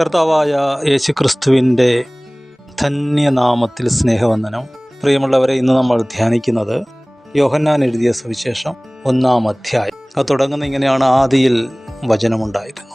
കർത്താവായ യേശു ക്രിസ്തുവിന്റെ ധന്യനാമത്തിൽ സ്നേഹവന്ദനം. പ്രിയമുള്ളവരെ ഇന്ന് നമ്മൾ ധ്യാനിക്കുന്നത് യോഹന്നാൻ എഴുതിയ സുവിശേഷം ഒന്നാം അധ്യായം. അത് തുടങ്ങുന്ന ഇങ്ങനെയാണ് ആദിയിൽ വചനമുണ്ടായിരുന്നു.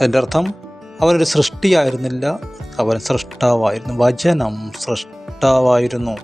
അതിന്റെ അർത്ഥം അവനൊരു സൃഷ്ടിയായിരുന്നില്ല അവൻ സൃഷ്ടാവായിരുന്നു. വചനം സൃഷ്ടാവായിരുന്നു.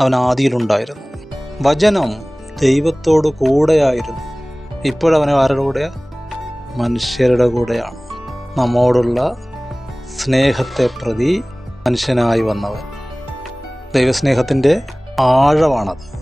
അവൻ ആദിയിലുണ്ടായിരുന്നു. വചനം ദൈവത്തോട് കൂടെയായിരുന്നു. ഇപ്പോഴവൻ ആരുടെ കൂടെയാണ് മനുഷ്യരുടെ കൂടെയാണ്. നമ്മോടുള്ള സ്നേഹത്തെ പ്രതി മനുഷ്യനായി വന്നവൻ. ദൈവസ്നേഹത്തിന്റെ ആഴമാണത്.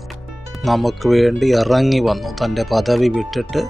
നമുക്ക് വേണ്ടി ഇറങ്ങി വന്നു തന്റെ പദവി വിട്ടിട്ട്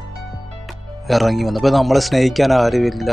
ഇറങ്ങി വന്നു. അപ്പോൾ നമ്മളെ സ്നേഹിക്കാൻ ആരുമില്ല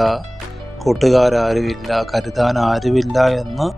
കൂട്ടുകാരാരുമില്ല കരുതാൻ ആരുമില്ല എന്ന്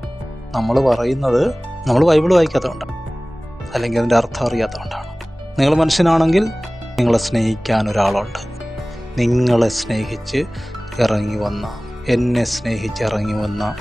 നമ്മൾ പറയുന്നത് നമ്മൾ ബൈബിൾ വായിക്കാത്തതുകൊണ്ടാണ്. അല്ലെങ്കിൽ അതിന്റെ അർത്ഥം അറിയാത്തതുകൊണ്ടാണ്. നിങ്ങൾ മനുഷ്യനാണെങ്കിൽ നിങ്ങളെ സ്നേഹിക്കാൻ ഒരാളുണ്ട്. നിങ്ങളെ സ്നേഹിച്ച് ഇറങ്ങി വന്ന എന്നെ സ്നേഹിച്ചിറങ്ങി വന്ന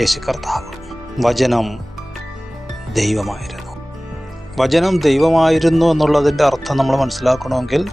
യേശു കർത്താവ്. വചനം ദൈവമായിരുന്നു. വചനം ദൈവമായിരുന്നു എന്നുള്ളതിന്റെ അർത്ഥം നമ്മൾ മനസ്സിലാക്കണമെങ്കിൽ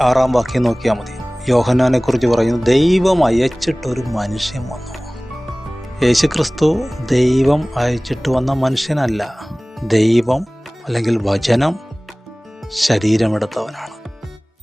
ആറാം വാക്യം നോക്കിയാൽ മതി. യോഹന്നാനെ കുറിച്ച് പറയുന്നു ദൈവം അയച്ചിട്ടൊരു മനുഷ്യൻ വന്നു. യേശുക്രിസ്തു ദൈവം അയച്ചിട്ട് വന്ന മനുഷ്യനല്ല. ദൈവം അല്ലെങ്കിൽ വചനം ശരീരമെടുത്തവനാണ്.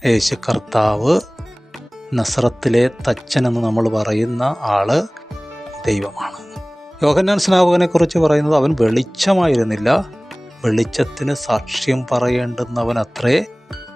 യേശു കർത്താവ് നസ്രത്തിലെ തച്ചൻ എന്ന് നമ്മൾ പറയുന്ന ആൾ ദൈവമാണ്. യോഹന്നാൻ സ്നാപകനെ കുറിച്ച് പറയുന്നത് അവൻ വെളിച്ചമായിരുന്നില്ല. വെളിച്ചത്തിന് സാക്ഷ്യം പറയേണ്ടുന്നവൻ അത്രേ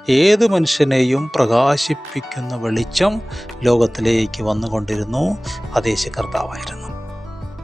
ഏത് മനുഷ്യനെയും പ്രകാശിപ്പിക്കുന്ന വെളിച്ചം ലോകത്തിലേക്ക് വന്നുകൊണ്ടിരുന്നു. അതേശ കർത്താവായിരുന്നു.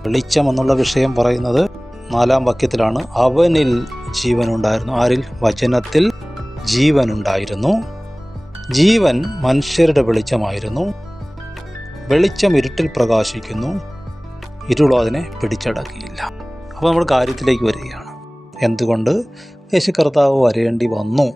വെളിച്ചം എന്നുള്ള വിഷയം പറയുന്നത് നാലാം വാക്യത്തിലാണ്. അവനിൽ ജീവനുണ്ടായിരുന്നു. ആരിൽ? വചനത്തിൽ ജീവനുണ്ടായിരുന്നു. ജീവൻ മനുഷ്യരുടെ വെളിച്ചമായിരുന്നു. വെളിച്ചം ഇരുട്ടിൽ പ്രകാശിക്കുന്നു. ഇരുളോ അതിനെ പിടിച്ചടക്കിയില്ല. അപ്പോൾ നമ്മൾ കാര്യത്തിലേക്ക് വരികയാണ്. എന്തുകൊണ്ട് യേശു കർത്താവ് വരേണ്ടി വന്നു?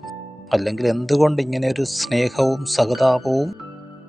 അല്ലെങ്കിൽ എന്തുകൊണ്ട് ഇങ്ങനെ ഒരു സ്നേഹവും സഹതാപവും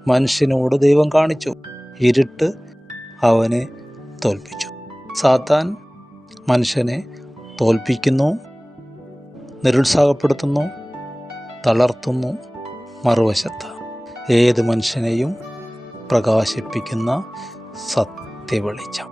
മനുഷ്യനോട് ദൈവം കാണിച്ചു? ഇരുട്ട് അവനെ തോൽപ്പിച്ചു. സാത്താൻ മനുഷ്യനെ തോൽപ്പിക്കുന്നു നിരുത്സാഹപ്പെടുത്തുന്നു തളർത്തുന്നു. മറുവശത്ത് ഏത് മനുഷ്യനെയും പ്രകാശിപ്പിക്കുന്ന സത്യവെളിച്ചം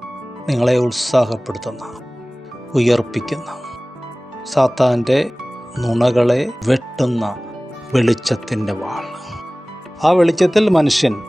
നിങ്ങളെ ഉത്സാഹപ്പെടുത്തുന്ന ഉയർപ്പിക്കുന്ന സാത്താന്റെ നുണകളെ വെട്ടുന്ന വെളിച്ചത്തിന്റെ വാൾ. ആ വെളിച്ചത്തിൽ മനുഷ്യൻ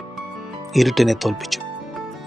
ഇരുട്ടിനെ തോൽപ്പിച്ചു.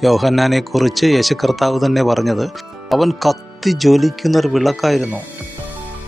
യോഹന്നാനെക്കുറിച്ച് യേശു കർത്താവ് തന്നെ പറഞ്ഞത് അവൻ കത്തി ജ്വലിക്കുന്നൊരു വിളക്കായിരുന്നു.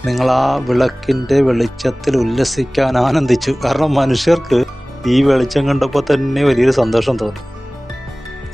നിങ്ങൾ ആ വിളക്കിന്റെ വെളിച്ചത്തിൽ ഉല്ലസിക്കാൻ ആനന്ദിച്ചു. കാരണം മനുഷ്യർക്ക് ഈ വെളിച്ചം കണ്ടപ്പോൾ തന്നെ വലിയൊരു സന്തോഷം തോന്നി.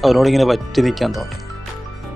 അവനോടിങ്ങനെ പറ്റി നിൽക്കാൻ തോന്നി.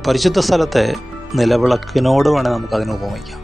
പരിശുദ്ധ സ്ഥലത്തെ നിലവിളക്കിനോട് വേണേൽ നമുക്കതിനെ ഉപമിക്കാം.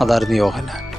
അതായിരുന്നു യോഹന്നാൻ.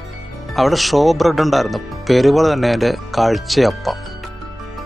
അവിടെ ഷോ ബ്രെഡ് ഉണ്ടായിരുന്നു. പേര് പോലെ തന്നെ എന്റെ കാഴ്ചയപ്പം.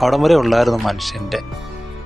അവിടം വരെ ഉള്ളായിരുന്നു മനുഷ്യന്റെ.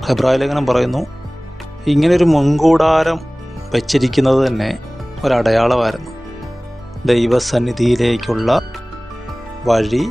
ഹെബ്രായ ലേഖനം പറയുന്നു ഇങ്ങനൊരു മുൻകൂടാരം വെച്ചിരിക്കുന്നത് തന്നെ ഒരടയാളമായിരുന്നു. ദൈവസന്നിധിയിലേക്കുള്ള വഴി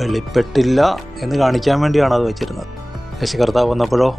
വെളിപ്പെട്ടില്ല എന്ന് കാണിക്കാൻ വേണ്ടിയാണ് അത് വെച്ചിരുന്നത്. യേശു കർത്താവ് വന്നപ്പോഴോ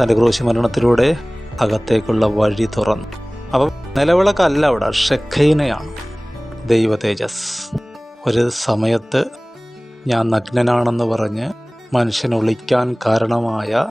തന്റെ ക്രൂശ് മരണത്തിലൂടെ അകത്തേക്കുള്ള വഴി തുറന്നു. അപ്പം നിലവിളക്കല്ല അവിടെ ഷെഖൈനയാണ് ദൈവ തേജസ്. ഒരു സമയത്ത് ഞാൻ നഗ്നനാണെന്ന് പറഞ്ഞ് മനുഷ്യൻ ഒളിക്കാൻ കാരണമായ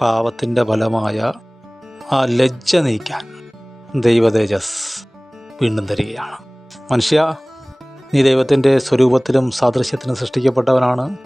പാവത്തിന്റെ ഫലമായ ആ ലജ്ജ നീക്കാൻ ദൈവ തേജസ് വീണ്ടും തരികയാണ്. മനുഷ്യ നീ ദൈവത്തിന്റെ സ്വരൂപത്തിലും സാദൃശ്യത്തിലും സൃഷ്ടിക്കപ്പെട്ടവനാണ്.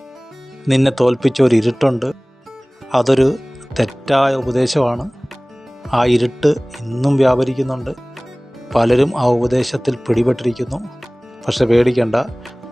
നിന്നെ തോൽപ്പിച്ച ഒരു ഇരുട്ടുണ്ട്. അതൊരു തെറ്റായ ഉപദേശമാണ്. ആ ഇരുട്ട് ഇന്നും വ്യാപരിക്കുന്നുണ്ട്. പലരും ആ ഉപദേശത്തിൽ പിടിപെട്ടിരിക്കുന്നു. പക്ഷെ പേടിക്കേണ്ട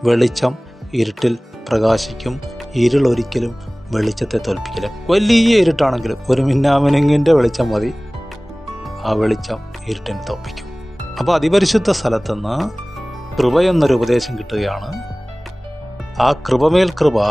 വെളിച്ചം ഇരുട്ടിൽ പ്രകാശിക്കും. ഇരുൾ ഒരിക്കലും വെളിച്ചത്തെ തോൽപ്പിക്കില്ല. വലിയ ഇരുട്ടാണെങ്കിലും ഒരു മിന്നാമിനുങ്ങിന്റെ വെളിച്ചം മതി. ആ വെളിച്ചം ഇരുട്ടിനെ തോൽപ്പിക്കും. അപ്പോൾ അതിപരിശുദ്ധ സ്ഥലത്തുനിന്ന് കൃപ എന്നൊരു ഉപദേശം കിട്ടുകയാണ്. ആ കൃപമേൽ കൃപ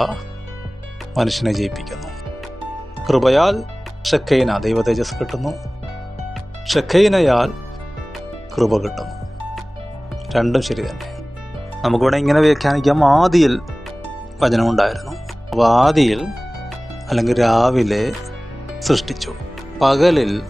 മനുഷ്യനെ ജയിപ്പിക്കുന്നു. കൃപയാൽ ഷെക്കൈന ദൈവ തേജസ് കിട്ടുന്നു. ഷെക്കൈനയാൽ കൃപ കിട്ടുന്നു. രണ്ടും ശരി തന്നെ. നമുക്കിവിടെ ഇങ്ങനെ വ്യാഖ്യാനിക്കാം. ആദിയിൽ വചനമുണ്ടായിരുന്നു. അപ്പോൾ ആദിയിൽ അല്ലെങ്കിൽ രാവിലെ സൃഷ്ടിച്ചു. പകലിൽ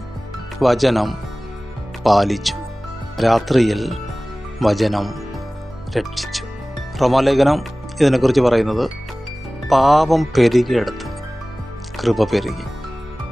വചനം പാലിച്ചു. രാത്രിയിൽ വചനം രക്ഷിച്ചു. റോമാലേഖനം ഇതിനെക്കുറിച്ച് പറയുന്നത് പാപം പെരുകിയെടുത്ത് കൃപ പെരുകി.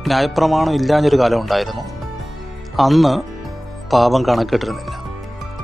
ന്യായപ്രമാണം ഇല്ലാഞ്ഞൊരു കാലം ഉണ്ടായിരുന്നു. അന്ന് പാപം കണക്കിട്ടിരുന്നില്ല.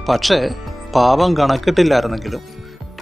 പക്ഷേ പാപം കണക്കിട്ടില്ലായിരുന്നെങ്കിലും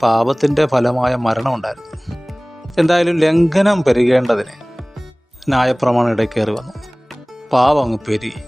പാപത്തിന്റെ ഫലമായ മരണം ഉണ്ടായിരുന്നു. എന്തായാലും ലംഘനം പെരുകേണ്ടതിന് ന്യായപ്രമാണം ഇടയ്ക്കേറി വന്നു. പാപം അങ്ങ് പെരുകി.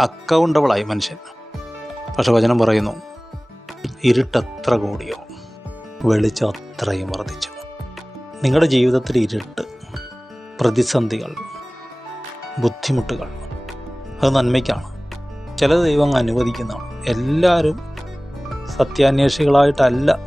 അക്കൗണ്ടബിളായി മനുഷ്യൻ. പക്ഷെ വചനം പറയുന്നു ഇരുട്ടത്ര കൂടിയോ? വെളിച്ചം അത്രയും വർദ്ധിച്ചു. നിങ്ങളുടെ ജീവിതത്തിൽ ഇരുട്ട് പ്രതിസന്ധികൾ ബുദ്ധിമുട്ടുകൾ അത് നന്മയ്ക്കാണ്. ചില ദൈവങ്ങൾ അനുവദിക്കുന്നതാണ്. എല്ലാവരും സത്യാന്വേഷികളായിട്ടല്ല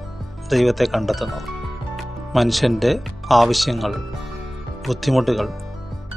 ദൈവത്തെ കണ്ടെത്തുന്നത്. മനുഷ്യന്റെ ആവശ്യങ്ങൾ ബുദ്ധിമുട്ടുകൾ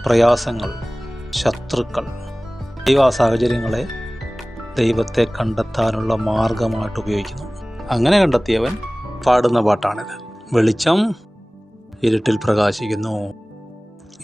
പ്രയാസങ്ങൾ ശത്രുക്കൾ ദൈവ സാഹചര്യങ്ങളെ ദൈവത്തെ കണ്ടെത്താനുള്ള മാർഗമായിട്ട് ഉപയോഗിക്കുന്നു. അങ്ങനെ കണ്ടെത്തിയവൻ പാടുന്ന പാട്ടാണിത്. വെളിച്ചം ഇരുട്ടിൽ പ്രകാശിക്കുന്നു.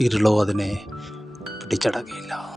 ഇരുളോ അതിനെ പിടിച്ചടക്കിയില്ല.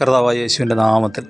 കർത്താവായ യേശുവിന്റെ നാമത്തിൽ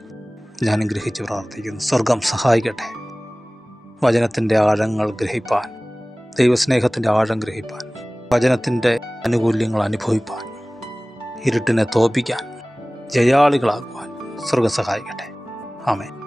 ഞാൻ ഗ്രഹിച്ച് പ്രാർത്ഥിക്കുന്നു. സ്വർഗം സഹായിക്കട്ടെ. വചനത്തിന്റെ ആഴങ്ങൾ ഗ്രഹിപ്പാൻ ദൈവസ്നേഹത്തിന്റെ ആഴം ഗ്രഹിപ്പാൻ വചനത്തിന്റെ ആനുകൂല്യങ്ങൾ അനുഭവിപ്പാൻ ഇരുട്ടിനെ തോപ്പിക്കാൻ ജയാളികളാകുവാൻ സ്വർഗം സഹായിക്കട്ടെ. 아멘.